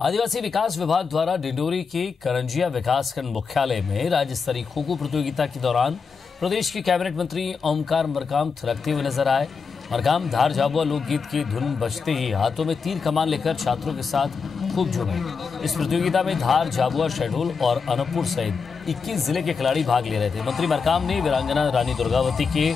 आदिवासी विकास विभाग द्वारा डिंडोरी के करंजिया विकासखंड मुख्यालय में राज्य स्तरीय खो खो प्रतियोगिता के दौरान प्रदेश के कैबिनेट मंत्री ओमकार मरकाम थिरकते हुए नज़र आए। मरकाम, धार झाबुआ लोकगीत की धुन बजते ही हाथों में तीर कमान लेकर छात्रों के साथ खूब झूमे इस प्रतियोगिता में धार झाबुआ, शहडोल और अनूपपुर सहित 21 ज़िले के खिलाड़ी भाग ले रहे थे। मंत्री मरकाम ने वीरांगना रानी दुर्गावती के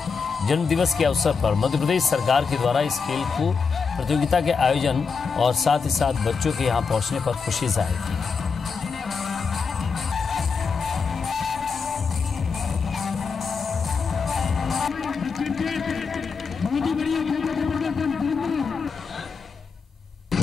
जन्म दिवस के अवसर पर मध्य प्रदेश सरकार के द्वारा इस खेल को प्रतियोगिता के आयोजन और साथ ही साथ बच्चों के यहाँ पहुँचने पर खुशी ज़ाहिर की।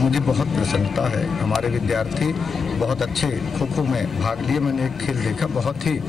मुझे बहुत प्रसन्नता है। हमारे विद्यार्थी बहुत अच्छे खो खो में भाग लिए। मैंने एक खेल देखा, बहुत ही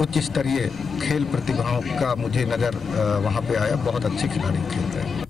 उच्च स्तरीय खेल प्रतिभाओं का मुझे नज़र वहाँ पे आया। बहुत अच्छे खिलाड़ी खेलते हैं